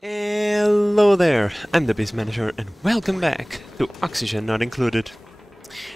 Hello there, I'm the Base Manager and welcome back to Oxygen Not Included.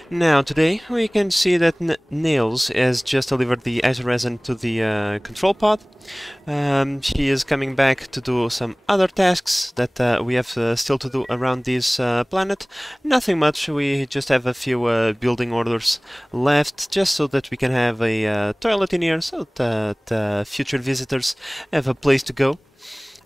Now today we can see that N Nails has just delivered the isoresin to the uh, control pod. Um, she is coming back to do some other tasks that uh, we have uh, still to do around this uh, planet. Nothing much, we just have a few uh, building orders left just so that we can have a uh, toilet in here so that future visitors have a place to go.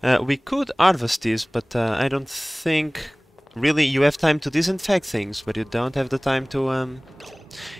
Uh, we could harvest these, but uh, I don't think... Really, you have time to disinfect things, but you don't have the time to... Um...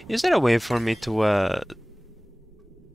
Is there a way for me to uh,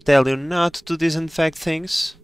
tell you not to disinfect things?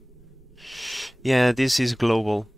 Yeah, this is global.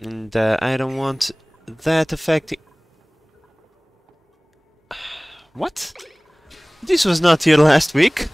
And uh, I don't want that affecting... What? This was not here last week?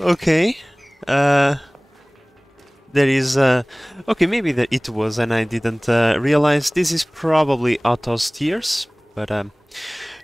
Okay. Uh there is uh, okay maybe that it was and I didn't uh, realize. This is probably Otto's tears but um,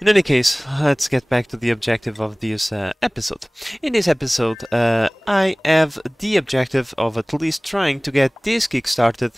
in any case let's get back to the objective of this uh, episode. In this episode uh, I have the objective of at least trying to get this kick started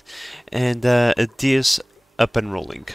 and uh, this up and rolling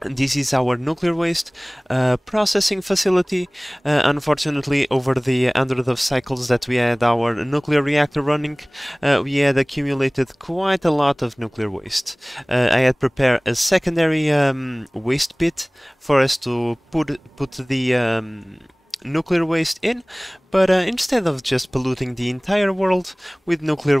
this is our nuclear waste uh, processing facility. Uh, unfortunately, over the hundred of cycles that we had our nuclear reactor running, uh, we had accumulated quite a lot of nuclear waste. Uh, I had prepared a secondary um, waste pit for us to put put the um, nuclear waste in, but uh, instead of just polluting the entire world with nuclear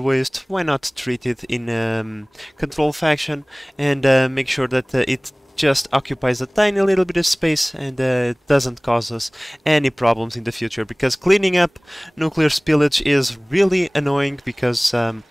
waste, why not treat it in um, control fashion and uh, make sure that uh, it just occupies a tiny little bit of space and uh, doesn't cause us any problems in the future because cleaning up nuclear spillage is really annoying because um,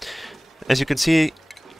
as you can see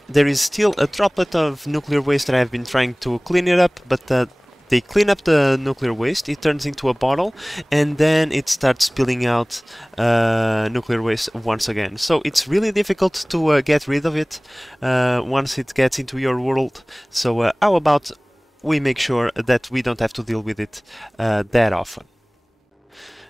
there is still a droplet of nuclear waste that I've been trying to clean it up but uh, they clean up the nuclear waste, it turns into a bottle, and then it starts spilling out uh, nuclear waste once again. So it's really difficult to uh, get rid of it uh, once it gets into your world. So uh, how about we make sure that we don't have to deal with it uh, that often.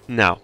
Now,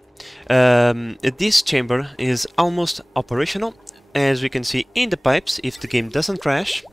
um, this chamber is almost operational, as we can see in the pipes, if the game doesn't crash.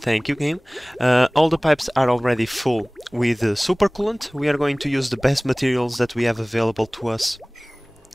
Thank you, game. Uh, all the pipes are already full with uh, supercoolant. We are going to use the best materials that we have available to us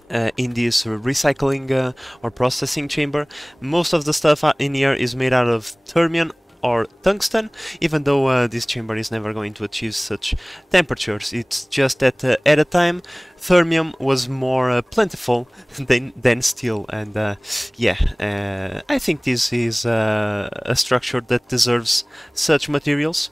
uh, in this recycling uh, or processing chamber. Most of the stuff in here is made out of thermium or tungsten, even though uh, this chamber is never going to achieve such temperatures. It's just that uh, at a time thermium was more uh, plentiful than, than steel and uh, yeah, uh, I think this is uh, a structure that deserves such materials.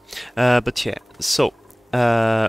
but yeah, so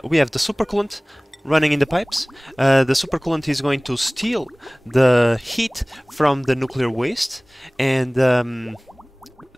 we have the supercoolant, running in the pipes. Uh, the supercoolant is going to steal the heat from the nuclear waste and um,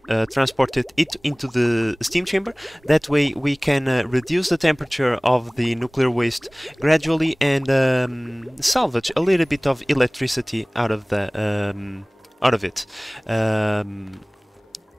uh, transported it into the steam chamber. That way we can uh, reduce the temperature of the nuclear waste gradually and um, salvage a little bit of electricity out of the um, out of it. Um,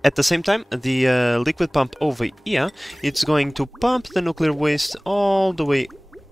at the same time, the uh, liquid pump over here, it's going to pump the nuclear waste all the way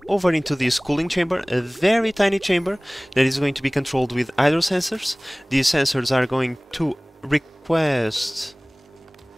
over into this cooling chamber, a very tiny chamber that is going to be controlled with hydro sensors. These sensors are going to request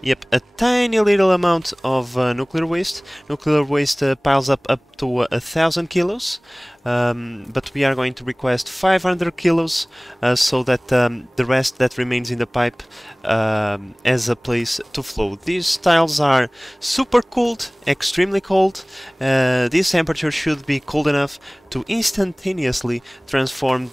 Yep, a tiny little amount of uh, nuclear waste. Nuclear waste uh, piles up up to uh, a thousand kilos, um, but we are going to request 500 kilos uh, so that um, the rest that remains in the pipe um, has a place to flow. These tiles are super cooled, extremely cold. Uh, this temperature should be cold enough to instantaneously transform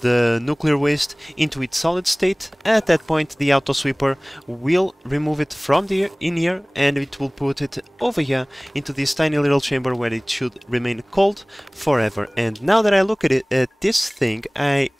the nuclear waste into its solid state. At that point the auto sweeper will remove it from the in here and it will put it over here into this tiny little chamber where it should remain cold forever. And now that I look at it at this thing I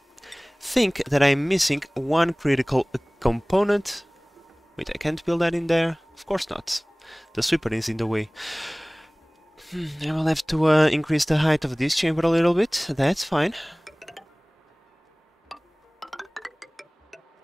think that I'm missing one critical component. Wait, I can't build that in there? Of course not. The sweeper is in the way. Hmm, I will have to uh, increase the height of this chamber a little bit. That's fine.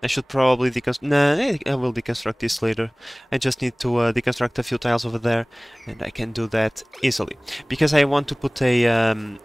I should probably deconstruct... Nah, I will deconstruct this later. I just need to uh, deconstruct a few tiles over there, and I can do that easily. Because I want to put a... Um,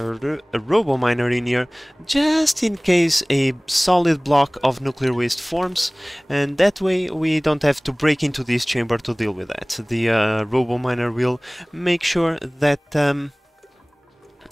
a, a robo miner in here just in case a solid block of nuclear waste forms and that way we don't have to break into this chamber to deal with that. The uh, robo miner will make sure that um,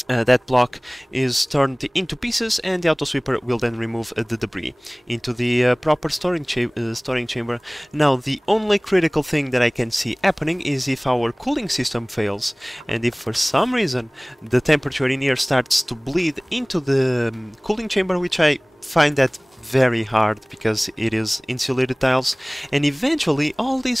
uh, that block is turned into pieces and the auto sweeper will then remove uh, the debris into the uh, proper storing, cha uh, storing chamber. Now the only critical thing that I can see happening is if our cooling system fails and if for some reason the temperature in here starts to bleed into the um, cooling chamber which I find that very hard because it is insulated tiles and eventually all this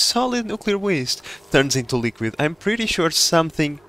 solid nuclear waste turns into liquid. I'm pretty sure something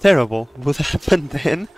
terrible would happen then,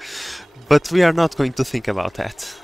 but we are not going to think about that.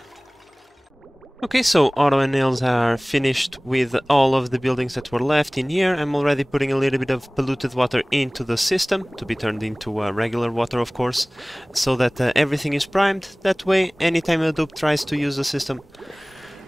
Okay, so Otto and Nails are finished with all of the buildings that were left in here. I'm already putting a little bit of polluted water into the system, to be turned into uh, regular water, of course, so that uh, everything is primed. That way, anytime a dupe tries to use the system,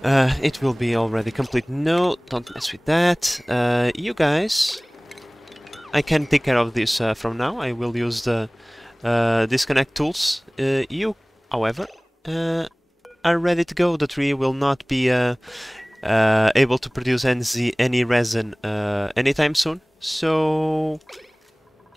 uh, it will be already complete. No, don't mess with that. Uh, you guys, I can take care of this uh, from now. I will use the disconnect tools. Uh, you, however, uh, are ready to go. The tree will not be uh, uh, able to produce any, any resin uh, anytime soon. So,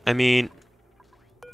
I mean,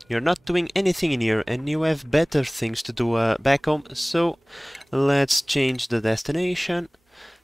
you're not doing anything in here and you have better things to do back home. So, let's change the destination.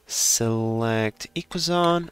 Select Equazon.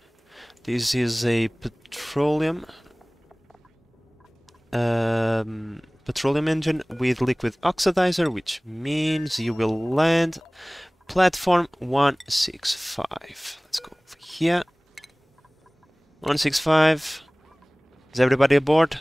This is a petroleum um, petroleum engine with liquid oxidizer, which means you will land platform 165. Let's go over here. 165. Is everybody aboard?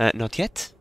Uh, not yet.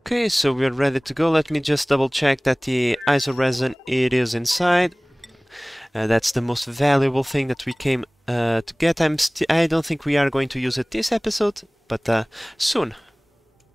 Okay, so we're ready to go. Let me just double check that the isoresin it is inside. Uh, that's the most valuable thing that we came uh, to get. I'm I don't think we are going to use it this episode, but uh, soon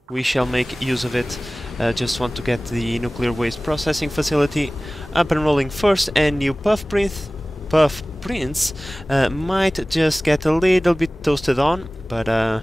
we shall make use of it. Uh, just want to get the nuclear waste processing facility up and rolling first, and new Puff Prince, Puff Prince uh, might just get a little bit toasted on, but uh,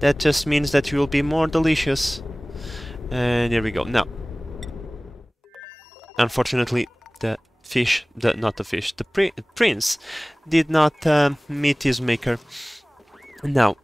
that just means that you will be more delicious. And here we go. Now, unfortunately, the fish, the, not the fish, the pri prince did not uh, meet his maker. Now,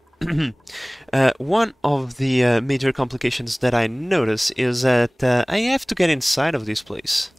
uh, one of the uh, major complications that I notice is that uh, I have to get inside of this place.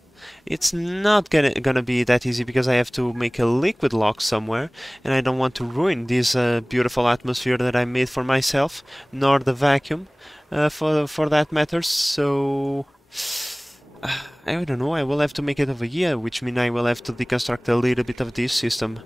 It's not gonna, gonna be that easy because I have to make a liquid lock somewhere and I don't want to ruin this uh, beautiful atmosphere that I made for myself, nor the vacuum uh, for, for that matter, so... I don't know, I will have to make it over here, which means I will have to deconstruct a little bit of this system.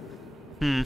Hmm.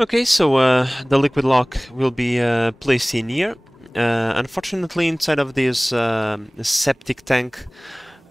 Okay, so uh, the liquid lock will be uh, placed in here. Uh, unfortunately, inside of this um, septic tank,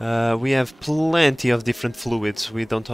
uh, we have plenty of different fluids. We don't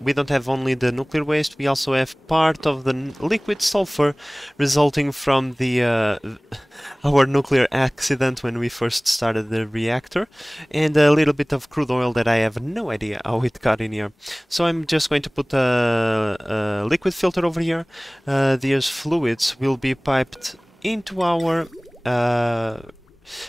we don't have only the nuclear waste. We also have part of the liquid sulfur resulting from the uh, our nuclear accident when we first started the reactor, and a little bit of crude oil that I have no idea how it got in here. So I'm just going to put a, a liquid filter over here. Uh, these fluids will be piped into our uh,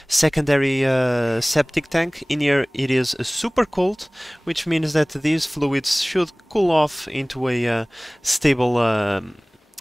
secondary uh, septic tank. In here it is super cold, which means that these fluids should cool off into a uh, stable um,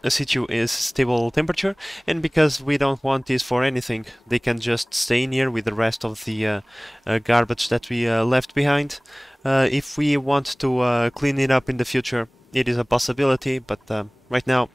a situ is stable temperature and because we don't want this for anything they can just stay in here with the rest of the uh, uh, garbage that we uh, left behind uh, if we want to uh, clean it up in the future it is a possibility but right now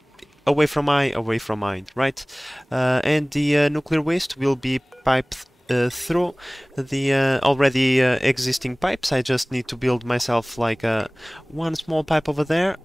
away from eye, away from mind, right? Uh, and the uh, nuclear waste will be piped uh, through the uh, already uh, existing pipes. I just need to build myself like uh, one small pipe over there.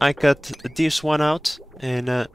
I cut this one out and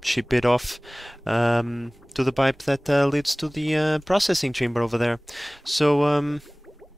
ship it off um, to the pipe that leads to the processing chamber over there. So um,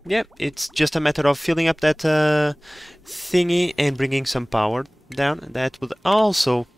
yeah, it's just a matter of filling up that thingy and bringing some power down. That would also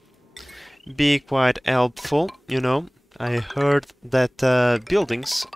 be quite helpful, you know. I heard that uh, buildings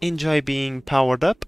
enjoy being powered up.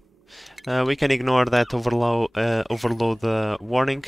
Uh, we can ignore that overload, uh, overload uh, warning.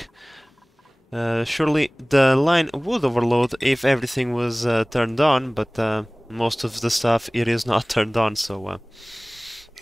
Uh, surely the line would overload if everything was uh, turned on, but most of the stuff it is not turned on, so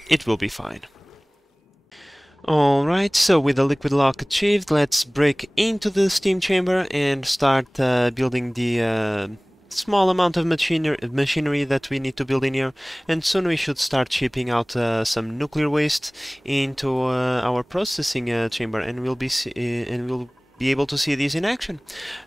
it will be fine. Alright, so with the liquid lock achieved, let's break into the steam chamber and start uh, building the uh, small amount of machinery, machinery that we need to build in here and soon we should start shipping out uh, some nuclear waste into uh, our processing uh, chamber and we'll be uh, and we'll be able to see these in action.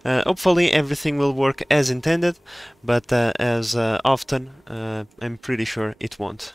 Hopefully everything will work as intended, but as often I'm pretty sure it won't.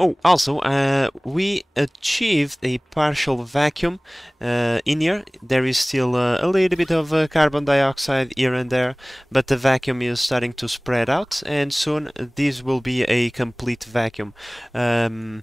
Oh, also, uh, we achieved a partial vacuum uh, in here. There is still uh, a little bit of uh, carbon dioxide here and there, but the vacuum is starting to spread out, and soon this will be a complete vacuum. Um,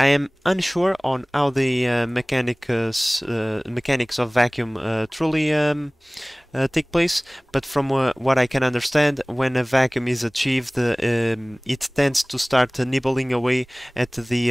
I am unsure on how the uh, mechanics, uh, mechanics of vacuum truly um, uh, take place, but from uh, what I can understand, when a vacuum is achieved, uh, um, it tends to start nibbling away at the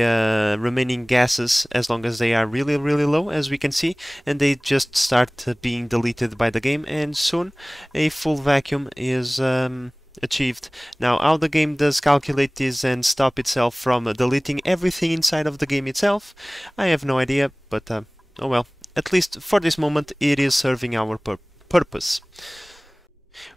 remaining gases as long as they are really, really low, as we can see, and they just start being deleted by the game, and soon a full vacuum is um, achieved. Now how the game does calculate this and stop itself from uh, deleting everything inside of the game itself, I have no idea, but uh, oh well. At least for this moment it is serving our pur purpose.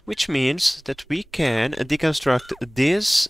Which means that we can deconstruct this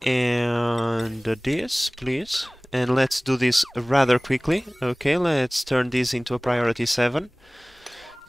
and this, please. And let's do this rather quickly. Okay, let's turn this into a priority 7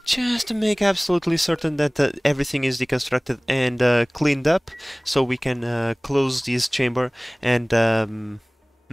just to make absolutely certain that uh, everything is deconstructed and uh, cleaned up so we can uh, close this chamber and um,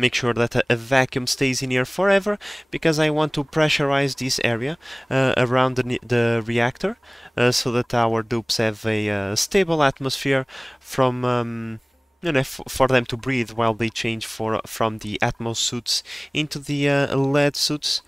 make sure that a, a, vacuum stays in here forever because I want to pressurize this area uh, around the, the reactor uh, so that our dupes have a uh, stable atmosphere from um, you know, for them to breathe while they change for from the Atmos suits into the lead suits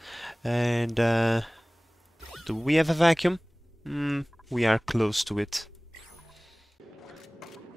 and do we have a vacuum? Mm, we are close to it.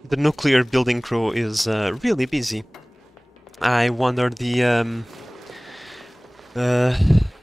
The nuclear building crew is uh, really busy. I wonder the um, uh,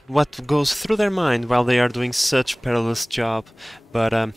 what goes through their mind while they are doing such perilous job. But um,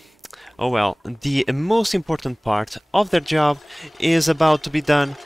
oh well, the most important part of their job is about to be done.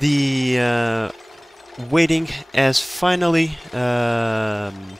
The uh, waiting has finally um,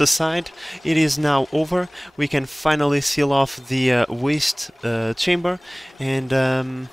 aside, it is now over. We can finally seal off the uh, waste uh, chamber and um,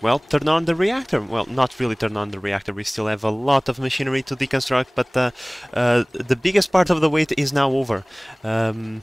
well, turn on the reactor. Well, not really turn on the reactor, we still have a lot of machinery to deconstruct, but uh, uh, the biggest part of the wait is now over. Um,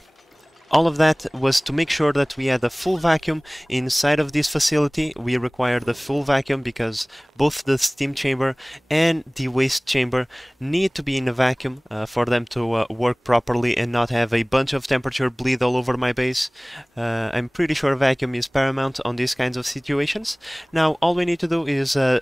all of that was to make sure that we had a full vacuum inside of this facility. We required the full vacuum because both the steam chamber and the waste chamber need to be in a vacuum uh, for them to uh, work properly and not have a bunch of temperature bleed all over my base. Uh, I'm pretty sure vacuum is paramount on these kinds of situations. Now all we need to do is uh,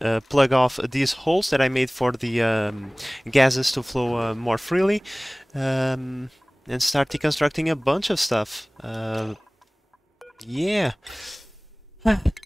uh, plug off these holes that I made for the um, gases to flow uh, more freely. Um, and start deconstructing a bunch of stuff. Uh, yeah.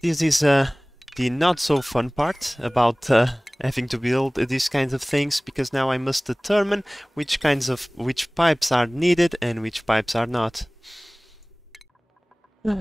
this is uh, the not so fun part about uh, having to build these kinds of things because now I must determine which kinds of which pipes are needed and which pipes are not.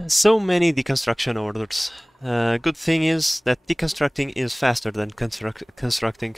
So many deconstruction orders. Uh, good thing is that deconstructing is faster than construct constructing.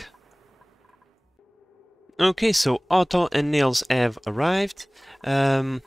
Okay, so Otto and Nils have arrived. Um,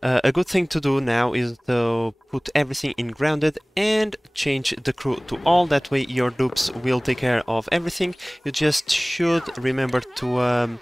uh, a good thing to do now is to put everything in grounded and change the crew to all, that way your dupes will take care of everything. You just should remember to um,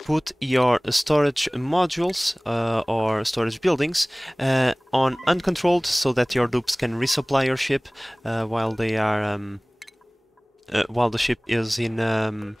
put your storage modules uh, or storage buildings uh, on uncontrolled so that your dupes can resupply your ship uh, while they are um, uh, while the ship is in um,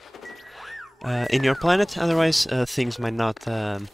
uh, in your planet, otherwise uh, things might not um,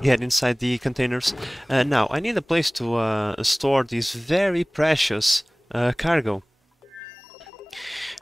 get inside the containers. Uh, now, I need a place to uh, store this very precious uh, cargo.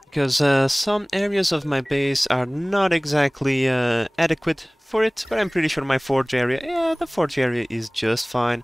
Because uh, some areas of my base are not exactly adequate for it, but I'm pretty sure my forge area, yeah, the forge area is just fine.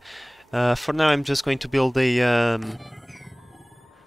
for now I'm just going to build a um,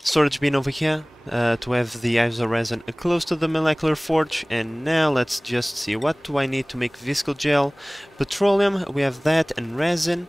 storage bin over here uh, to have the isoresin close to the molecular forge. And now let's just see, what do I need to make visco gel? Petroleum, we have that, and resin.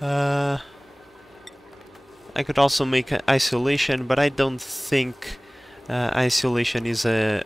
Uh, I could also make isolation, but I don't think uh, isolation is a,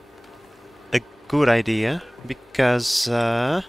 a good idea, because uh,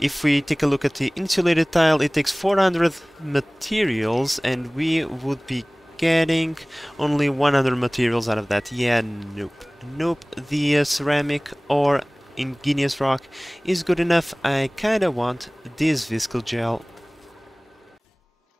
if we take a look at the insulated tile, it takes 400 materials, and we would be getting only 100 materials out of that. Yeah, nope. Nope, the uh, ceramic or igneous rock is good enough. I kinda want this visco gel.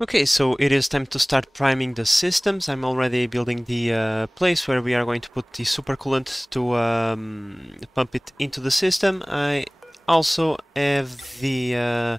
Okay, so it is time to start priming the systems. I'm already building the uh, place where we are going to put the supercoolant to um, pump it into the system. I also have the uh,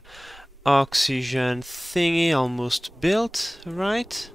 oxygen thingy almost built, right?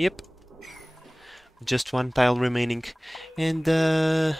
Yep. Just one tile remaining. And, uh...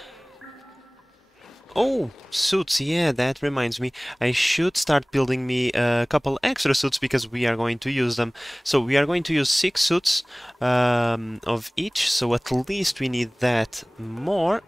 Oh, suits, yeah, that reminds me. I should start building me a couple extra suits because we are going to use them. So we are going to use six suits um, of each, so at least we need that more.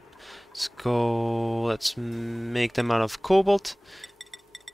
Let's go... let's make them out of cobalt.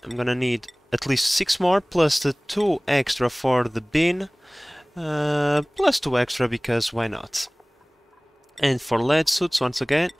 I'm gonna need at least six more, plus the two extra for the bin. Uh, plus 2 extra because why not? And for lead suits, once again,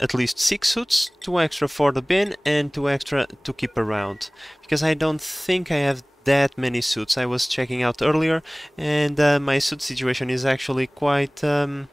at least 6 suits, 2 extra for the bin and 2 extra to keep around. Because I don't think I have that many suits. I was checking out earlier and uh, my suit situation is actually quite um,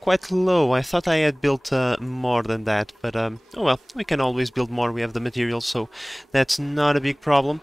quite low. I thought I had built uh, more than that, but um, oh well, we can always build more. We have the materials, so that's not a big problem.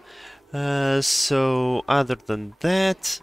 Uh, so other than that,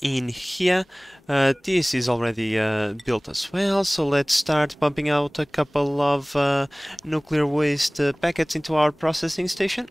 in here. Uh, this is already uh, built as well, so let's start pumping out a couple of uh, nuclear waste uh, packets into our processing station.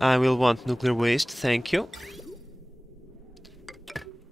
I will want nuclear waste, thank you.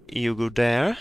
You go there.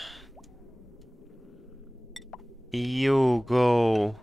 You go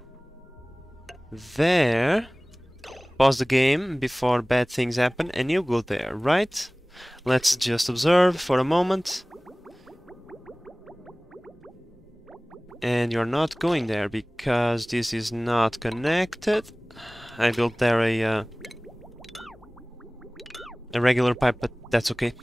there. Pause the game before bad things happen, and you go there, right? Let's just observe for a moment. And you're not going there because this is not connected. I built there a uh, a regular pipe, but that's okay.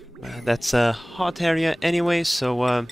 That's a hot area anyway, so uh,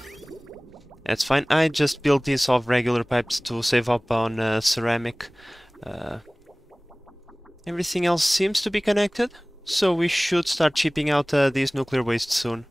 that's fine. I just built these off regular pipes to save up on uh, ceramic. Uh, everything else seems to be connected. So we should start chipping out uh, these nuclear waste soon.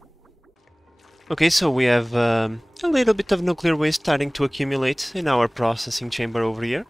Okay, so we have um, a little bit of nuclear waste starting to accumulate in our processing chamber over here.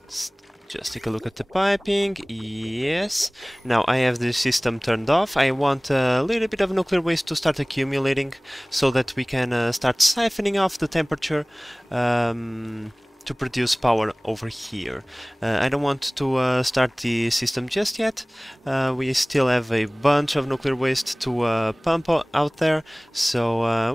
Let's just take a look at the piping. Yes. Now I have the system turned off. I want a little bit of nuclear waste to start accumulating so that we can uh, start siphoning off the temperature. Um, to produce power over here. Uh, I don't want to uh, start the system just yet. Uh, we still have a bunch of nuclear waste to uh, pump out there, so uh,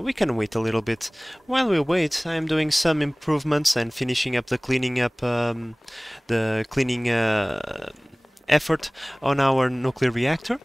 we can wait a little bit. While we wait, I'm doing some improvements and finishing up the cleaning up, um, the cleaning uh, effort on our nuclear reactor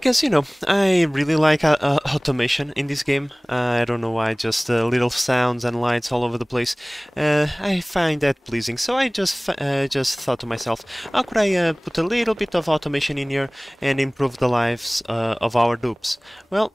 because, you know, I really like uh, uh, automation in this game. Uh, I don't know why, just uh, little sounds and lights all over the place. Uh, I find that pleasing, so I just uh, just thought to myself, how could I put a little bit of automation in here and improve the lives of our dupes? Well,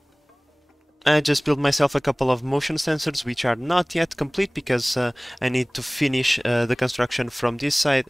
I just built myself a couple of motion sensors which are not yet complete because uh, I need to finish uh, the construction from this side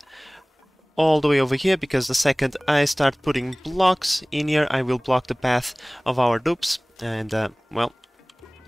all the way over here because the second I start putting blocks in here I will block the path of our dupes and uh, well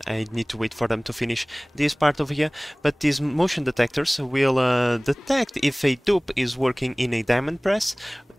I need to wait for them to finish this part over here but these motion detectors will uh, detect if a dupe is working in a diamond press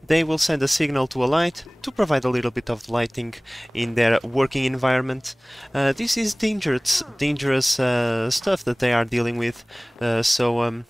they will send a signal to a light to provide a little bit of lighting in their working environment. Uh, this is dangerous, dangerous uh, stuff that they are dealing with, uh, so um,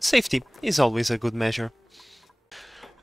safety is always a good measure.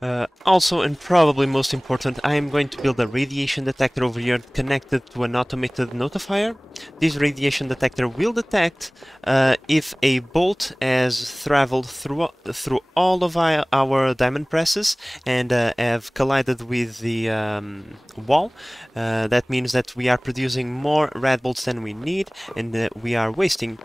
Uh, also, and probably most important, I am going to build a radiation detector over here connected to an automated notifier. This radiation detector will detect uh, if a bolt has traveled through through all of our, diamond presses and uh, have collided with the um, wall. Uh, that means that we are producing more radbolts than we need and uh, we are wasting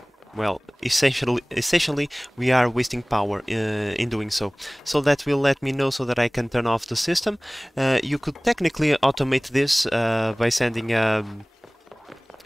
well, essentially, essentially we are wasting power uh, in doing so. So that will let me know so that I can turn off the system. Uh, you could technically automate this uh, by sending um,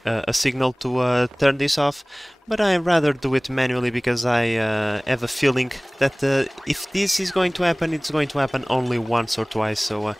a signal to uh, turn this off, but I rather do it manually because I uh, have a feeling that uh, if this is going to happen, it's going to happen only once or twice, so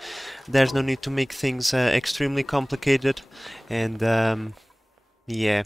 there's no need to make things extremely complicated, and um, yeah.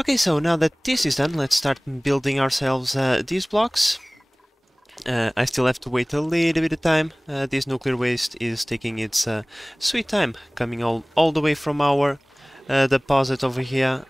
Okay, so now that this is done, let's start building ourselves uh, these blocks. Uh, I still have to wait a little bit of time. Uh, this nuclear waste is taking its uh, sweet time, coming all, all the way from our uh, deposit over here.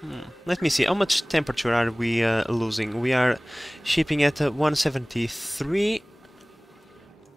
Hmm. Let me see, how much temperature are we uh, losing? We are shipping at 173.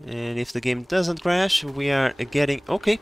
And if the game doesn't crash, we are getting... Okay,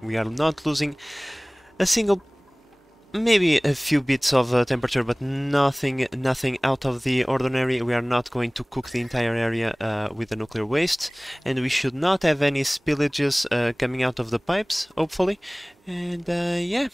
we are not losing a single maybe a few bits of uh, temperature, but nothing nothing out of the ordinary. We are not going to cook the entire area uh, with the nuclear waste, and we should not have any spillages uh, coming out of the pipes, hopefully. And uh, yeah,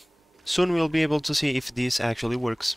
soon we'll be able to see if this actually works.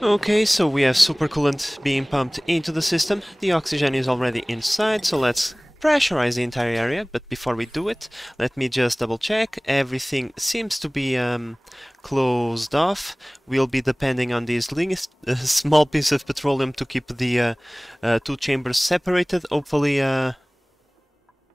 Okay, so we have super coolant being pumped into the system. The oxygen is already inside, so let's pressurize the entire area, but before we do it, let me just double check. Everything seems to be um, closed off. We'll be depending on this uh, small piece of petroleum to keep the uh, uh, two chambers separated. Hopefully uh,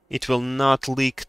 it will not leak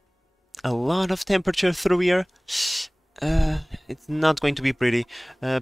a lot of temperature through here. Uh, it's not going to be pretty, uh,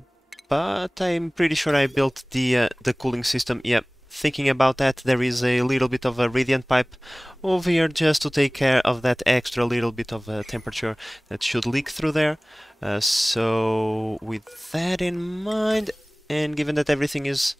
but I'm pretty sure I built the the cooling system. Yep, thinking about that, there is a little bit of a radiant pipe over here just to take care of that extra little bit of uh, temperature that should leak through there. Uh, so with that in mind, and given that everything is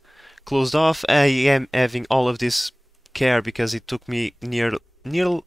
closed off, I am having all of this care because it took me near, near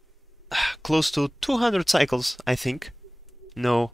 close to 200 cycles, I think. No,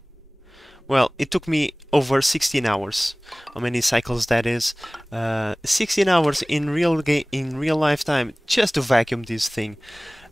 well, it took me over 16 hours. How many cycles that is? Uh, 16 hours in real in real lifetime just to vacuum this thing.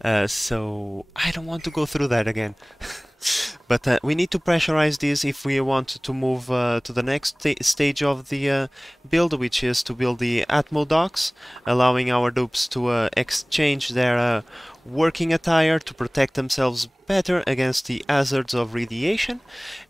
Uh, so I don't want to go through that again. but uh, we need to pressurize this if we want to move uh, to the next stage of the uh, build, which is to build the Atmo docks, allowing our dupes to uh, exchange their uh, working attire to protect themselves better against the hazards of radiation,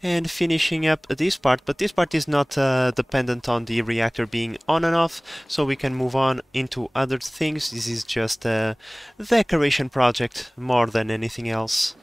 and finishing up this part, but this part is not uh, dependent on the reactor being on and off, so we can move on into other things. This is just a decoration project more than anything else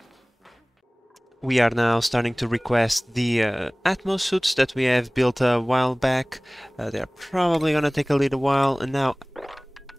we are now starting to request the uh, Atmos suits that we have built a while back. Uh, they're probably gonna take a little while. And now,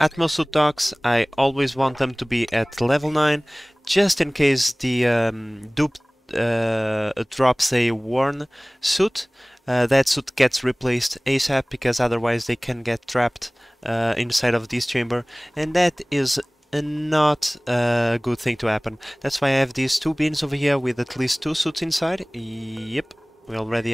Atmos suit docks, I always want them to be at level 9, just in case the um, dupe uh, drops a worn suit. Uh, that suit gets replaced ASAP because otherwise they can get trapped uh, inside of this chamber and that is not a good thing to happen. That's why I have these two bins over here with at least two suits inside. Yep, we already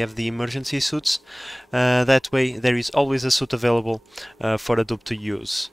have the emergency suits. Uh, that way there is always a suit available uh, for the dupe to use.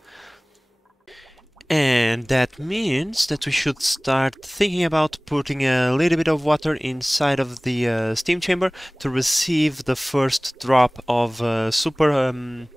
And that means that we should start thinking about putting a little bit of water inside of the uh, steam chamber to receive the first drop of uh, super um,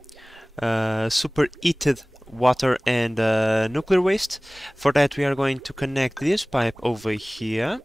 uh, super heated water and uh, nuclear waste. For that we are going to connect this pipe over here.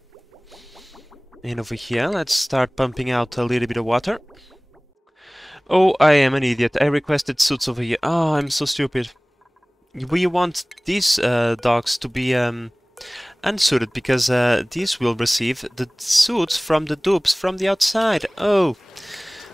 And over here, let's start pumping out a little bit of water. Oh, I am an idiot. I requested suits over here. Oh, I'm so stupid. We want these uh, dogs to be um, unsuited because uh, these will receive the suits from the dupes from the outside. Oh,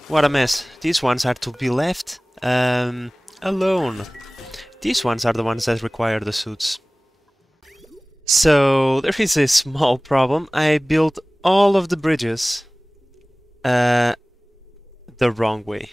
what a mess. These ones are to be left um, alone. These ones are the ones that require the suits. So there is a small problem. I built all of the bridges uh, the wrong way.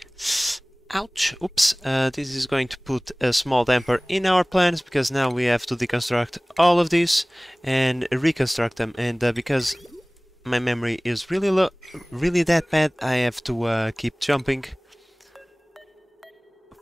Ouch, oops, uh, this is going to put a small damper in our plans because now we have to deconstruct all of these and reconstruct them and uh, because my memory is really low, really that bad, I have to uh, keep jumping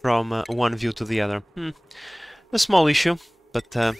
from uh, one view to the other. Hmm. A small issue, but uh,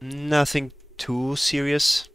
nothing too serious.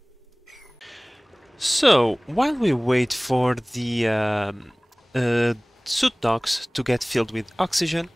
So, while we wait for the um, uh, suit docks to get filled with oxygen,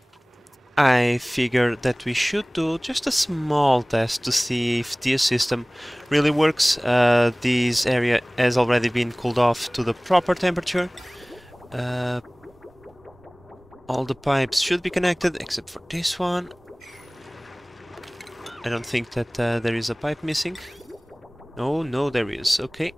I figure that we should do just a small test to see if this system really works. Uh, this area has already been cooled off to the proper temperature. Uh, all the pipes should be connected except for this one. I don't think that uh, there is a pipe missing. Oh, no, there is. Okay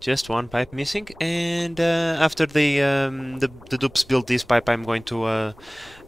just one pipe missing and uh, after the, um, the, the dupes build this pipe I'm going to uh,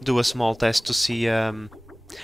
do a small test to see um,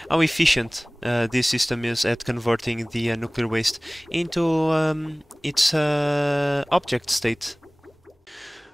how efficient uh, this system is at converting the uh, nuclear waste into um, its uh, object state.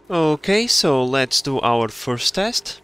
Okay, so let's do our first test.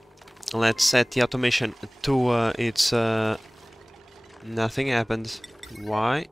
Let's set the automation to uh, its... nothing happened. Why?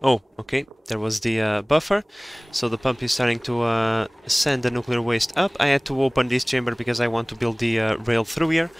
Oh, okay, there was the uh, buffer, so the pump is starting to uh, send the nuclear waste up. I had to open this chamber because I want to build the uh, rail through here.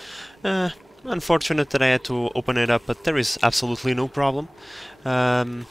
Uh, unfortunate that I had to open it up, but there is absolutely no problem. Um,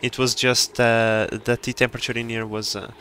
it was just uh, that the temperature in here was uh,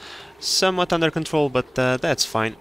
somewhat under control, but that's fine.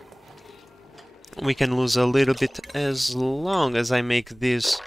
We can lose a little bit as long as I make this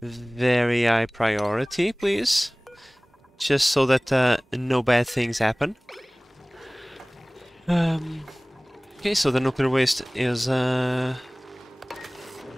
very high priority, please just so that uh, no bad things happen. Um, okay, so the nuclear waste is uh,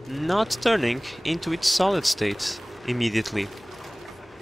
not turning into its solid state immediately.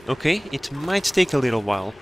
Okay, it might take a little while.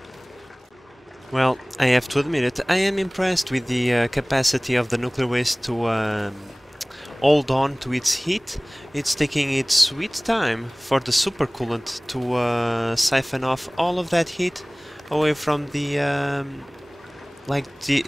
Well, I have to admit it, I am impressed with the uh, capacity of the nuclear waste to um, hold on to its heat, it's taking its sweet time for the supercoolant to uh, siphon off all of that heat away from the... Um, like, the,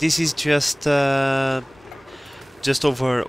this is just... Uh, just over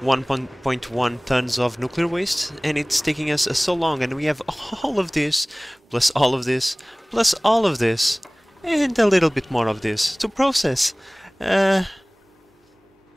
1.1 tons of nuclear waste and it's taking us uh, so long and we have all of this plus all of this plus all of this and a little bit more of this to process uh,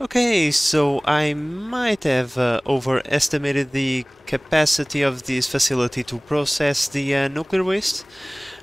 Okay, so I might have uh, overestimated the capacity of this facility to process the uh, nuclear waste,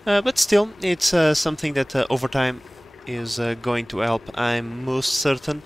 uh, but still, it's uh, something that uh, over time is going to help, I'm most certain.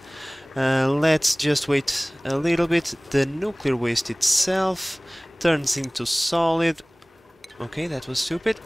let's just wait a little bit. The nuclear waste itself turns into solid. Okay, that was stupid.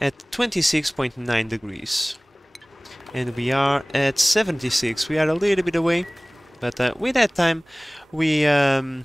At 26.9 degrees. And we are at 76 we are a little bit away but uh, with that time we um,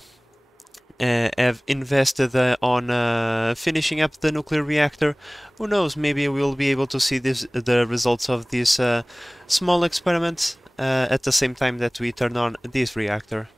uh, have invested uh, on uh, finishing up the nuclear reactor. Who knows? Maybe we'll be able to see this, the results of this uh, small experiment uh, at the same time that we turn on this reactor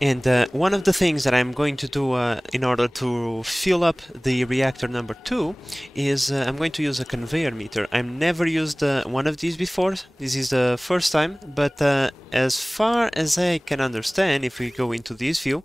and uh, one of the things that I'm going to do uh, in order to fill up the reactor number 2 is uh, I'm going to use a conveyor meter. I've never used uh, one of these before, this is the first time, but uh, as far as I can understand, if we go into this view,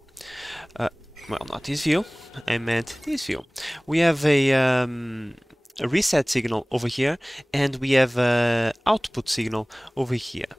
uh, well not this view, I meant this view, we have a, um, a reset signal over here and we have an output signal over here.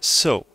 So,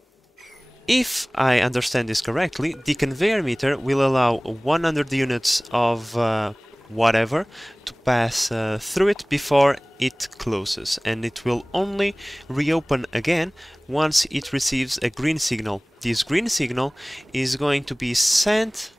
if I understand this correctly, the conveyor meter will allow 100 units of uh, whatever to pass uh, through it before it closes and it will only reopen again once it receives a green signal. This green signal is going to be sent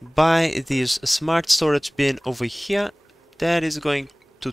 by this smart storage bin over here that is going to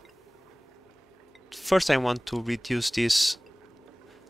first I want to reduce this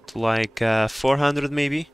to like uh, 400 maybe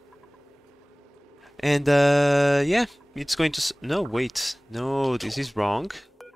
and uh, yeah, it's going to... no, wait. No, this is wrong.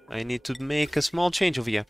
I need to make a small change over here.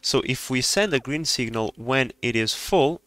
So if we send a green signal when it is full,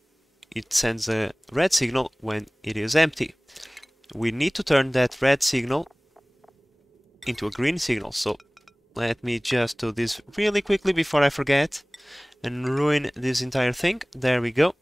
it sends a red signal when it is empty. We need to turn that red signal into a green signal. So let me just do this really quickly before I forget and ruin this entire thing. There we go.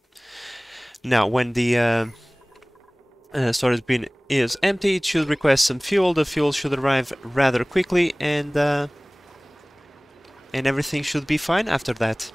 Now, when the uh, uh, storage bin is empty, it should request some fuel. The fuel should arrive rather quickly, and uh, and everything should be fine after that.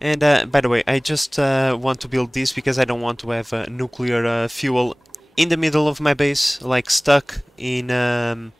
And uh, by the way, I just uh, want to build this because I don't want to have uh, nuclear uh, fuel in the middle of my base, like stuck in um,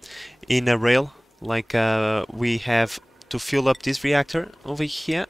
in a rail, like we have to fuel up this reactor over here.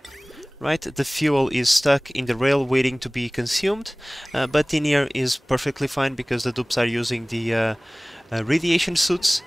Right, the fuel is stuck in the rail waiting to be consumed, uh, but in here is perfectly fine because the dupes are using the radiation suits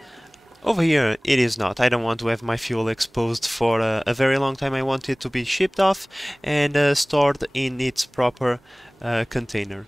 over here it is not. I don't want to have my fuel exposed for uh, a very long time. I want it to be shipped off and uh, stored in its proper uh, container.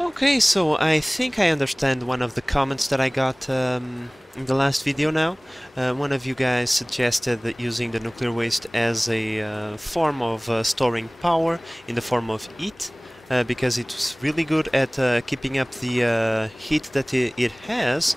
Okay, so I think I understand one of the comments that I got um, in the last video now. Uh, one of you guys suggested that using the nuclear waste as a uh, form of uh, storing power in the form of heat. Uh, because it's really good at uh, keeping up the uh, heat that it has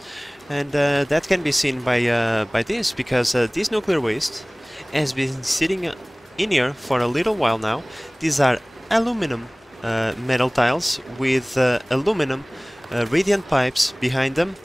and that can be seen by by this because this nuclear waste has been sitting in here for a little while now. These are aluminum metal tiles with aluminum radiant pipes behind them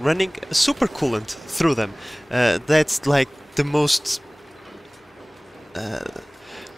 running super coolant through them. that's like the most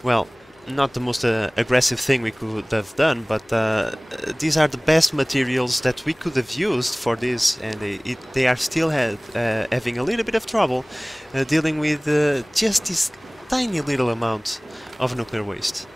well not the most uh, aggressive thing we could have done, but uh, these are the best materials that we could have used for this, and they, it, they are still had, uh, having a little bit of trouble uh, dealing with uh, just this tiny little amount of nuclear waste.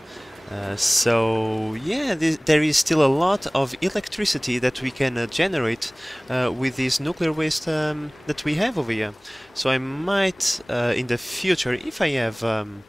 Uh, so yeah, th there is still a lot of electricity that we can generate with this nuclear waste um, that we have over here. So I might, in the future, if I have um,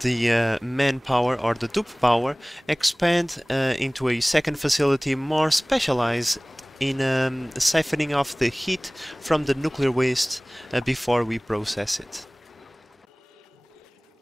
the uh, manpower or the dupe power expand uh, into a second facility more specialized in um, siphoning off the heat from the nuclear waste uh, before we process it.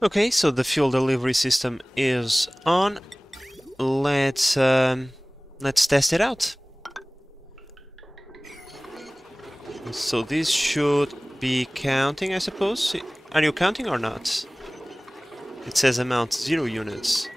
Okay, so the fuel delivery system is on. Let's um, let's test it out. So this should be counting, I suppose. Are you counting or not? It says amount 0 units.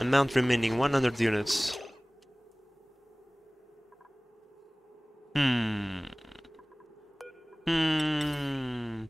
Amount remaining 100 units. Hmm. Hmm.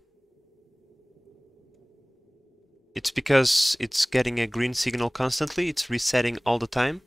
It's because it's getting a green signal constantly, it's resetting all the time.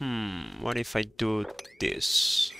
Hmm, what if I do this?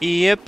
Yep.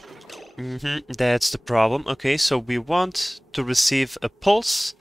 Mm -hmm. That's the problem. Okay, so we want to receive a pulse,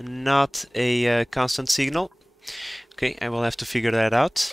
not a uh, constant signal. Okay, I will have to figure that out.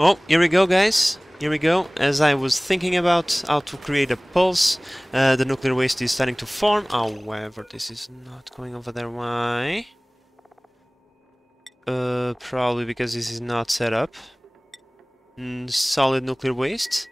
Oh, here we go, guys. Here we go. As I was thinking about how to create a pulse, uh, the nuclear waste is starting to form. However, this is not going over there. Why? Uh, probably because this is not set up. Mm, solid nuclear waste.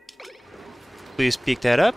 Please pick that up.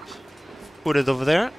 Put it over there.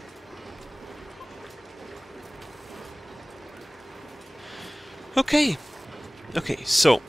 Okay. Okay, so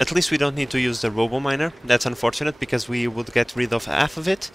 at least we don't need to use the Robo Miner. That's unfortunate because we would get rid of half of it.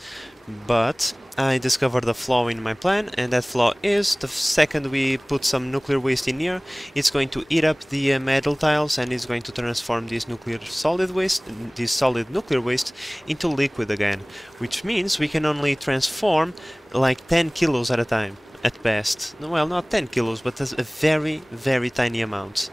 But I discovered a flaw in my plan, and that flaw is the second we put some nuclear waste in here, it's going to eat up the uh, metal tiles and it's going to transform this nuclear solid waste, this solid nuclear waste, into liquid again, which means we can only transform like 10 kilos at a time, at best. Well, not 10 kilos, but a very, very tiny amount.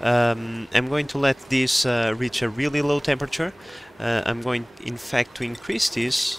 Um, I'm going to let this uh, reach a really low temperature. Uh, I'm going, in fact, to increase this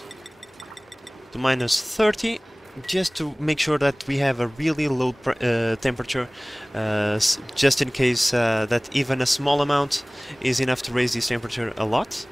to minus 30 just to make sure that we have a really low uh, temperature uh, just in case uh, that even a small amount is enough to raise this temperature a lot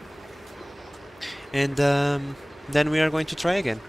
and um, then we are going to try again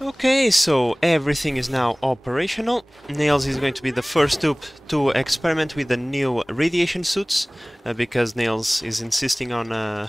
Okay, so everything is now operational. Nails is going to be the first dupe to experiment with the new radiation suits, uh, because Nails is insisting on uh,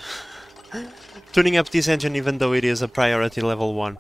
tuning up this engine even though it is a priority level 1.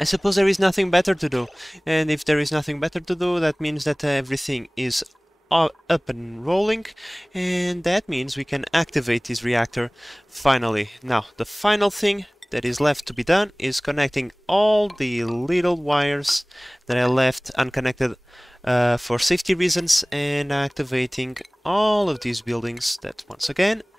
I suppose there is nothing better to do, and if there is nothing better to do, that means that everything is up and rolling, and that means we can activate this reactor finally. Now, the final thing that is left to be done is connecting all the little wires that I left unconnected uh, for safety reasons and activating all of these buildings that once again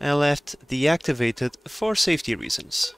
I left deactivated for safety reasons.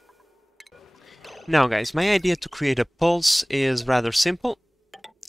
Now guys, my idea to create a pulse is rather simple.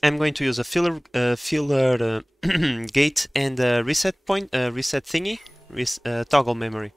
I'm going to use a filler, uh, filler uh, gate and a reset point, uh, reset thingy, res uh, toggle memory.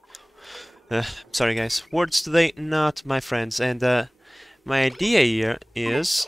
Uh, sorry guys, words today not my friends and uh, my idea here is,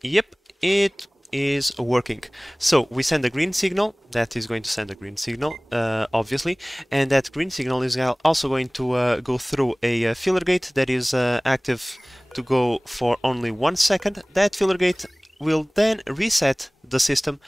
yep, it is working. So we send a green signal, that is going to send a green signal, uh, obviously, and that green signal is also going to uh, go through a uh, filter gate that is uh, active to go for only one second. That filter gate will then reset the system,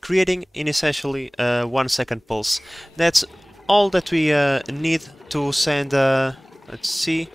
creating in essentially a one second pulse. That's all that we need to send, let's see,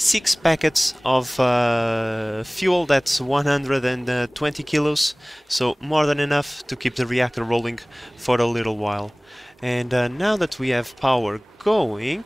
six packets of uh, fuel that's 120 kilos so more than enough to keep the reactor rolling for a little while. And uh, now that we have power going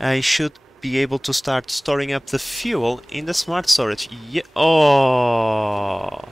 I should be able to start storing up the fuel in the smart storage. Yeah oh.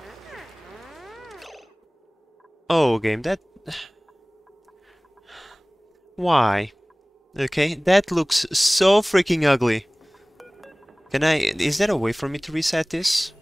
Oh game that why okay that looks so freaking ugly can I... Is there a way for me to reset this?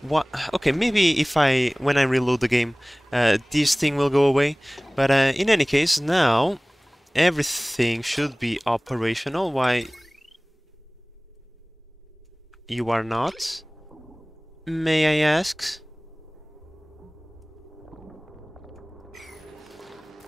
What? Okay, maybe if I... When I reload the game, uh, this thing will go away. But uh, in any case, now... Everything should be operational. Why... You are not? May I ask?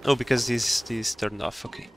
Oh, because this, this turned off, okay.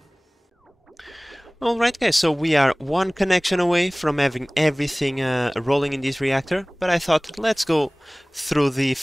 Alright guys, so we are one connection away from having everything uh, rolling in this reactor, but I thought let's go through the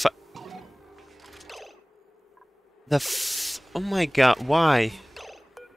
The Oh my god, why?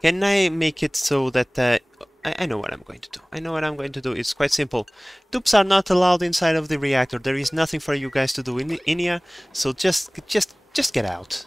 Can I make it so that... Uh, I, I know what I'm going to do. I know what I'm going to do. It's quite simple. Dupes are not allowed inside of the reactor. There is nothing for you guys to do in, in here, so just, just, just get out.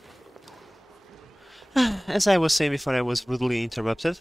As I was saying before I was rudely interrupted,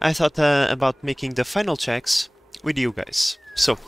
I thought uh, about making the final checks with you guys. So,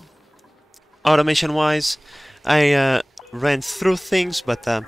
automation-wise, I uh, ran through things, but uh,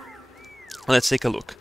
let's take a look.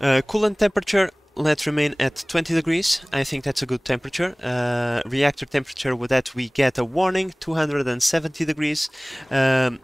Uh, coolant temperature, let's remain at 20 degrees. I think that's a good temperature. Uh, reactor temperature, with that we get a warning, 270 degrees. Um,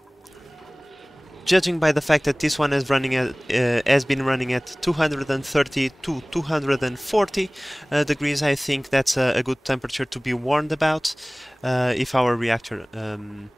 judging by the fact that this one is running at, uh, has been running at 230 to 240 uh, degrees, I think that's a, a, good temperature to be warned about uh, if our reactor um,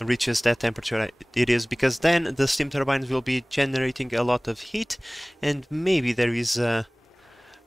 reaches that temperature it is because then the steam turbines will be generating a lot of heat and maybe there is a,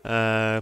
a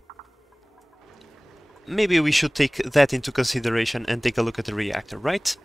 maybe we should take that into consideration and take a look at the reactor, right?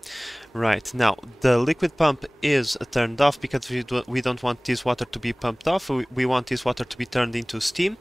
Right, now, the liquid pump is turned off because we, do, we don't want this water to be pumped off, we, we want this water to be turned into steam,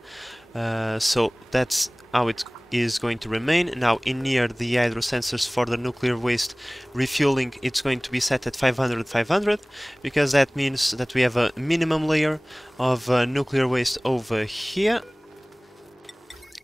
uh, so that's how it is going to remain. Now, in near the hydro sensors for the nuclear waste refueling, it's going to be set at 500-500, because that means that we have a minimum layer of uh, nuclear waste over here,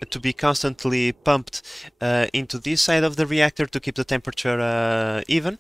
to be constantly pumped uh, into this side of the reactor to keep the temperature uh, even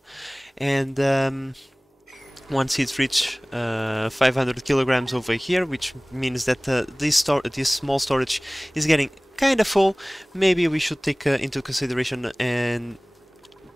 and um, once it reaches uh, 500 kilograms over here which means that uh, this, this small storage is getting kind of full maybe we should take uh, into consideration and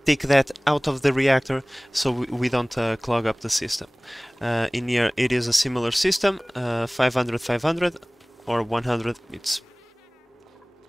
take that out of the reactor so we, don't uh, clog up the system. Uh, in here it is a similar system, 500-500 or 100, it's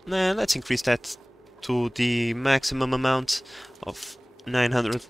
Nah, let's increase that to the maximum amount of 900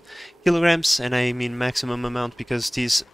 kilograms, and I mean maximum amount because this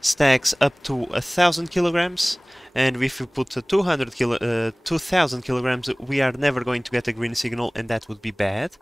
stacks up to a thousand kilograms, and if we put 200 kilo, uh, 2000 kilograms, we are never going to get a green signal, and that would be bad.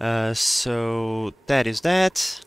Uh, so that is that.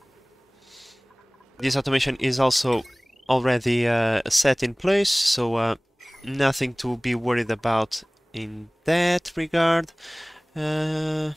This automation is also already uh, set in place, so uh, nothing to be worried about in that regard. Uh,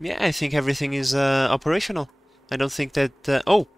yeah, I think everything is uh, operational. I don't think that... Uh, oh!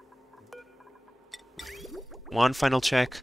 One final check.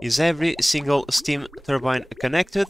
Is every single steam turbine connected?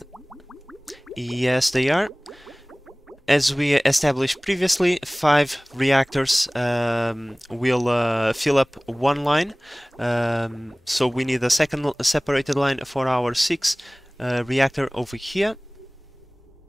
Yes, they are. as we established previously, five reactors um, will uh, fill up one line. Um, so we need a second separated line for our six uh, reactor over here.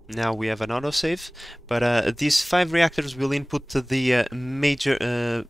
Now we have an autosave, but uh, these five reactors will input the uh, major, uh,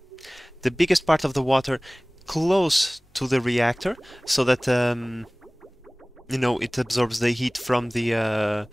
the biggest part of the water close to the reactor, so that um, you know it absorbs the heat from the uh,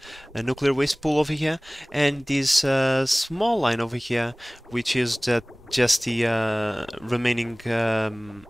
nuclear waste pool over here and this small line over here which is that just the remaining um,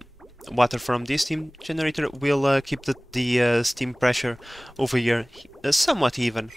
water from this steam generator will uh, keep the, the uh, steam pressure over here uh, somewhat even.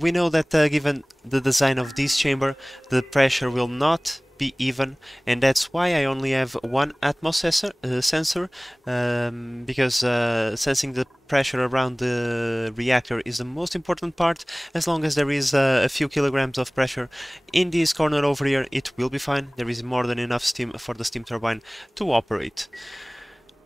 we know that given the design of this chamber the pressure will not be even and that's why I only have one Atmos sensor, uh, sensor um, because uh, sensing the pressure around the reactor is the most important part. As long as there is uh, a few kilograms of pressure in this corner over here it will be fine. There is more than enough steam for the steam turbine to operate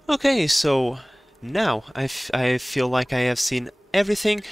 okay so now I, I feel like I have seen everything.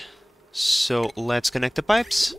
So let's connect the pipes.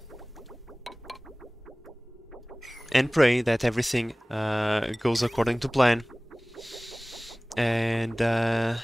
And pray that everything uh, goes according to plan. And uh,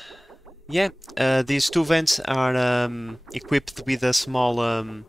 yeah, uh, these two vents are um, equipped with a small um,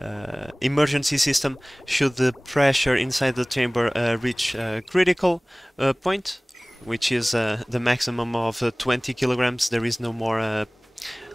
uh, emergency system. Should the pressure inside the chamber uh, reach a critical uh, point, which is the maximum of 20 kilograms. There is no more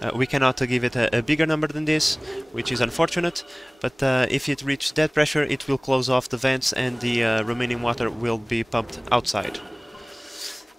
uh, we cannot uh, give it a, a, bigger number than this, which is unfortunate, but uh, if it reaches that pressure it will close off the vents and the uh, remaining water will be pumped outside.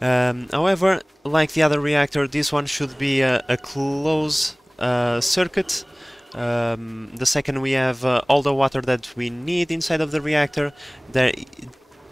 Um, however, like the other reactor, this one should be a, closed uh, circuit. Um, the second we have uh, all the water that we need inside of the reactor, there,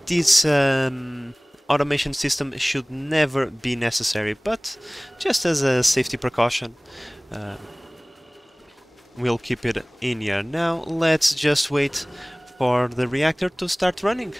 this um, automation system should never be necessary, but just as a safety precaution, uh, we'll keep it in here. Now let's just wait for the reactor to start running.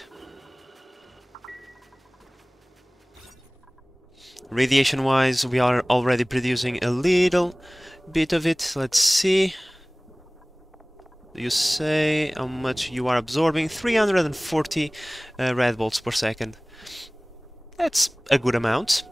Radiation wise we are already producing a little bit of it, let's see. You say how much you are absorbing? 340 uh, radbolts per second. That's a good amount.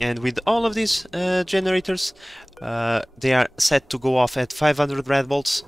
And with all of these uh, generators, uh, they are set to go off at 500 radbolts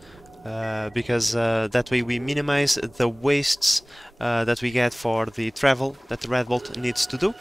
uh, because uh, that way we minimize the wastes uh, that we get for the travel that the radbolt needs to do.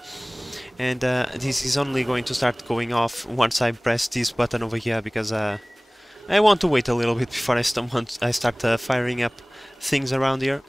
And uh, this is only going to start going off once I press this button over here, because I want to wait a little bit before I, st I start firing up things around here.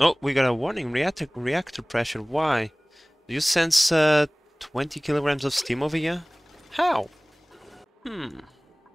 Oh, we got a warning. Reactor reactor pressure. Why? Do you sense uh, 20 kilograms of steam over here? How? Hmm.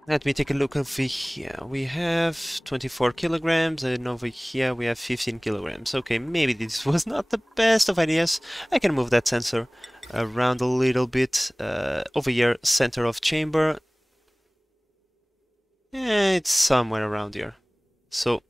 Let me take a look over here. We have 24 kilograms, and over here we have 15 kilograms. Okay, maybe this was not the best of ideas. I can move that sensor around a little bit. Uh, over here, center of chamber. Eh, it's somewhere around here. So,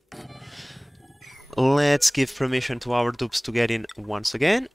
Let's give permission to our dupes to get in once again.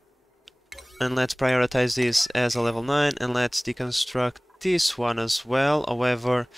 And let's prioritize this as a level 9 and let's deconstruct this one as well. However,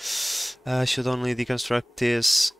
I should only deconstruct this.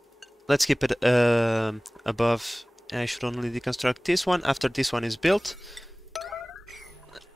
Let's keep it uh, above. I should only deconstruct this one after this one is built.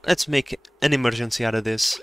Let's make an emergency out of this.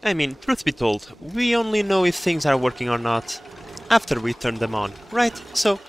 I mean, truth be told, we only know if things are working or not after we turn them on, right? So,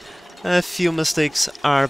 a few mistakes are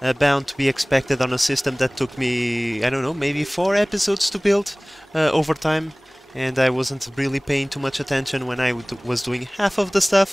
uh, bound to be expected on a system that took me, I don't know, maybe four episodes to build uh, over time and I wasn't really paying too much attention when I was doing half of the stuff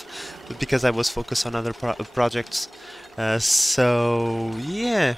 because I was focused on other pro projects. Uh, so, yeah.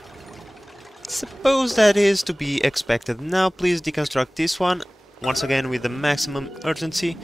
Suppose that is to be expected. Now please deconstruct this one, once again with the maximum urgency,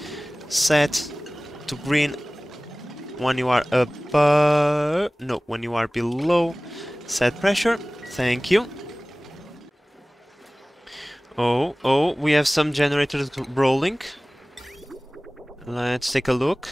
set to green when you are above... no, when you are below set pressure. Thank you. Oh, oh, we have some generators rolling. Let's take a look.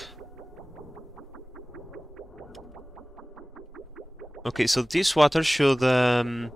Okay, so this water should um,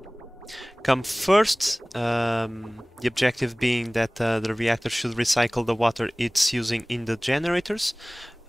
come first. Um, the objective being that uh, the reactor should recycle the water it's using in the generators.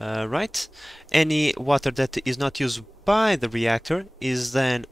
Uh, right? Any water that is not used by the reactor is then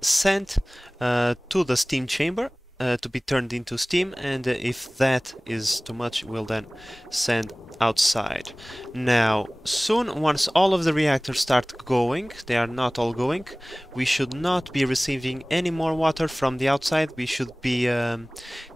sent uh, to the steam chamber uh, to be turned into steam and if that is too much we'll then send outside. Now soon once all of the reactors start going, they are not all going, we should not be receiving any more water from the outside, we should be um,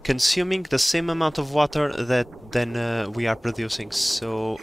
consuming the same amount of water that then uh, we are producing. So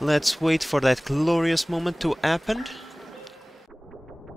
let's wait for that glorious moment to happen.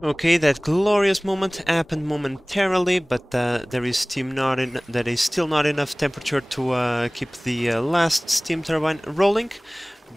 Okay, that glorious moment happened momentarily, but uh, there is steam not in still not enough temperature to uh, keep the uh, last steam turbine rolling.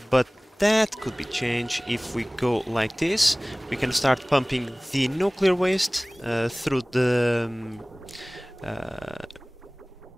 But that could be changed if we go like this. We can start pumping the nuclear waste uh, through the um,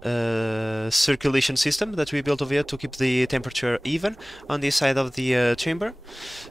uh, circulation system that we built over here to keep the temperature even on this side of the uh, chamber.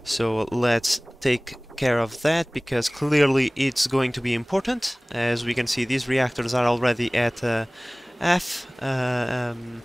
So let's take care of that because clearly it's going to be important. As we can see these reactors are already at uh, half, uh, um,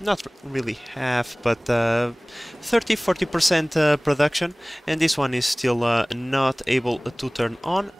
not really half, but 30-40% uh, uh, production and this one is still not able to turn on.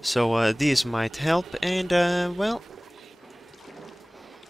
So this might help and well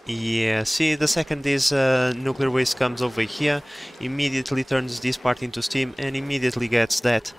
yeah, see, the second this uh, nuclear waste comes over here, immediately turns this part into steam and immediately gets that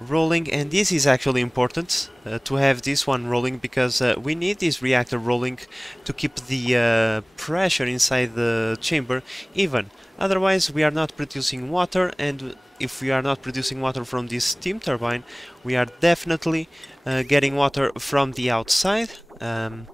rolling. And this is actually important uh, to have this one rolling because uh, we need this reactor rolling to keep the uh, pressure inside the chamber even. Otherwise we are not producing water and if we are not producing water from this steam turbine we are definitely uh, getting water from the outside. Um,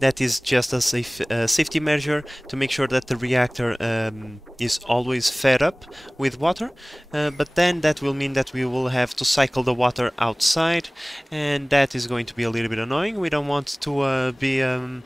that is just a safe, uh, safety measure to make sure that the reactor um, is always fed up with water. Uh, but then that will mean that we will have to cycle the water outside and that is going to be a little bit annoying. We don't want to uh, be um,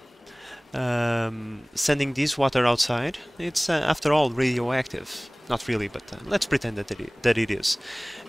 um, sending this water outside. It's uh, after all radioactive. Not really but uh, let's pretend that it, that it is.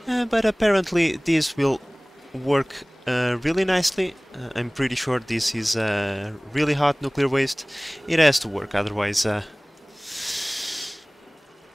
Uh, but apparently this will work uh, really nicely. Uh, I'm pretty sure this is uh, really hot nuclear waste. It has to work, otherwise uh,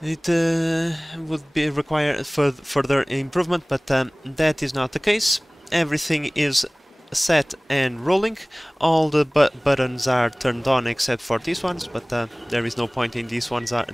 it uh, would be require further improvement, but um, that is not the case. Everything is set and rolling. All the bu buttons are turned on except for these ones, but uh, there is no point in these ones are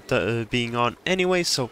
being on anyway, so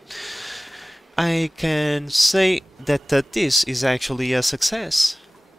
I can say that this is actually a success.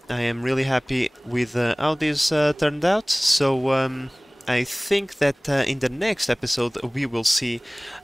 I am really happy with uh, how this uh, turned out, so um, I think that uh, in the next episode we will see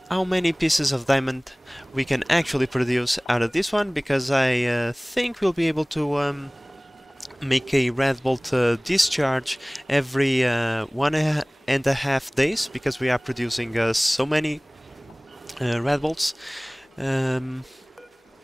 how many pieces of diamond we can actually produce out of this one, because I uh, think we'll be able to um, make a radbolt uh, discharge every uh, one and a half days, because we are producing so many radbolts. Um,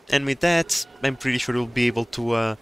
and with that, I'm pretty sure we'll be able to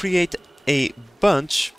create a bunch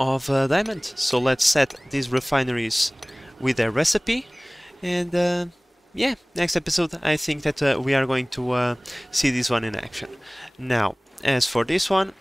of uh, diamond. So let's set these refineries with their recipe and uh, yeah, next episode I think that uh, we are going to uh, see this one in action. Now, as for this one,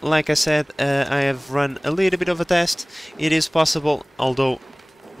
like I said, uh, I have run a little bit of a test. It is possible, although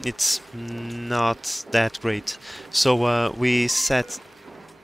it's not that great. So uh, we set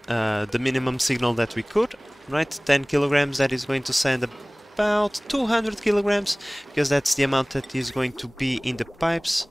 the minimum signal that we could right? 10 kilograms, that is going to send about 200 kilograms, because that's the amount that is going to be in the pipes.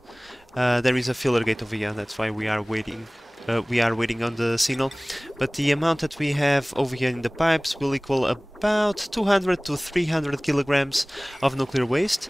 Uh, there is a filter gate over here, that's why we are waiting. Uh, we are waiting on the signal, but the amount that we have over here in the pipes will equal about 200 to 300 kilograms of nuclear waste.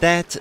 That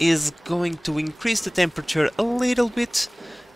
is going to increase the temperature a little bit,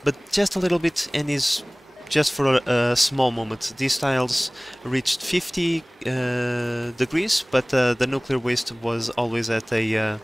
but just a little bit, and is just for a, a, small moment. These tiles reached 50 uh, degrees, but uh, the nuclear waste was always at a uh,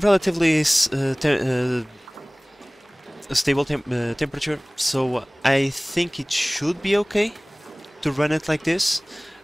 relatively uh, uh, stable tem uh, temperature, so I think it should be okay to run it like this,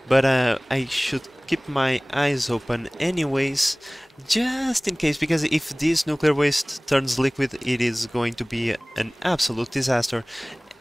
but I should keep my eyes open anyways, just in case, because if this nuclear waste turns liquid, it is going to be an absolute disaster,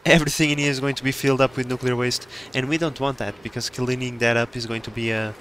everything in here is going to be filled up with nuclear waste and we don't want that because cleaning that up is going to be a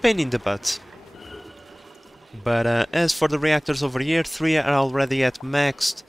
pain in the butt. But uh, as for the reactors over here, three are already at maxed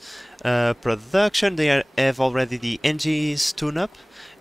uh, production. They are, have already the Engie's tune up,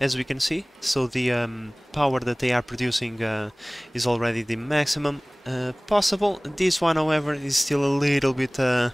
as we can see. So the um, power that they are producing uh, is already the maximum uh, possible. This one, however, is still a little bit uh,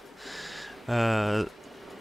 uh,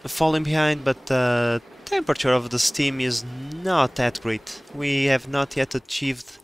falling behind, but temperature of the steam is not that great. We have not yet achieved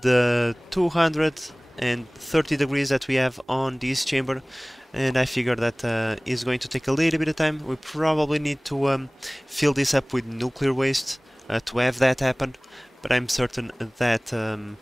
the 230 degrees that we have on this chamber and I figure that uh, is going to take a little bit of time. We probably need to um, fill this up with nuclear waste uh, to have that happen, but I'm certain that um,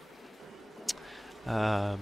uh,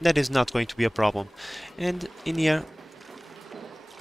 that is not going to be a problem. And in here,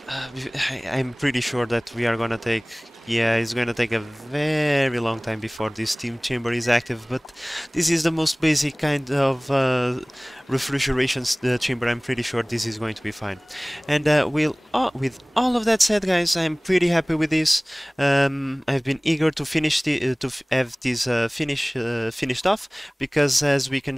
uh, I'm pretty sure that we are gonna take yeah, it's going to take a very long time before this steam chamber is active, but this is the most basic kind of uh, refrigeration uh, chamber. I'm pretty sure this is going to be fine. And uh, we'll, uh, with all of that said, guys, I'm pretty happy with this. Um, I've been eager to finish the uh, to have this uh, finish uh, finished off because, as we can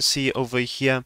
see over here,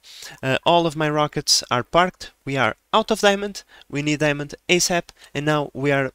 all of my rockets are parked. We are out of diamond. We need diamond ASAP, and now we are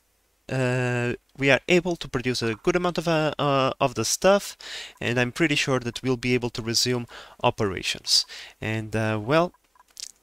uh, we are able to produce a good amount of, uh, uh, of the stuff and I'm pretty sure that we'll be able to resume operations. And uh, well,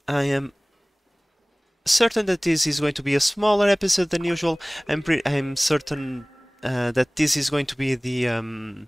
I am certain that this is going to be a smaller episode than usual. I'm, I'm certain uh, that this is going to be the um,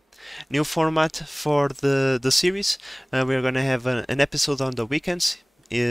new format for the, the series. Uh, we're going to have a, an episode on the weekends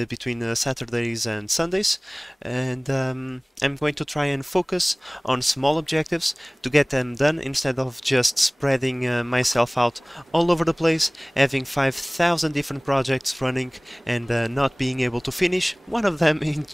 between uh, Saturdays and Sundays and um, I'm going to try and focus on small objectives to get them done instead of just spreading uh, myself out all over the place having 5,000 different projects running and uh, not being able to finish one of them in,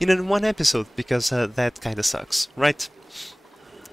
in one episode because uh, that kinda sucks, right?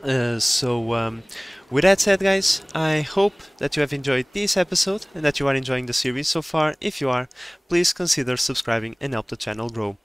Uh, so um, with that said guys, I hope that you have enjoyed this episode and that you are enjoying the series so far. If you are, please consider subscribing and help the channel grow.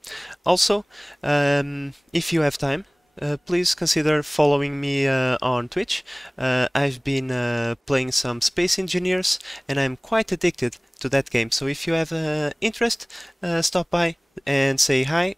Also, um, if you have time, uh, please consider following me uh, on Twitch. Uh, I've been uh, playing some Space Engineers and I'm quite addicted to that game. So if you have uh, interest, uh, stop by and say hi.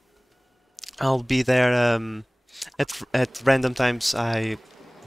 I'll be there um, at, at random times. I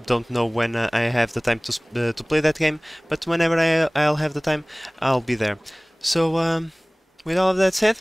don't know when uh, I have the time to uh, to play that game, but whenever I, I'll have the time, I'll be there. So, um, with all of that said,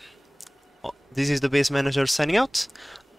this is the base manager signing out.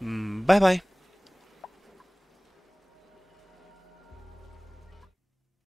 Mm, bye bye.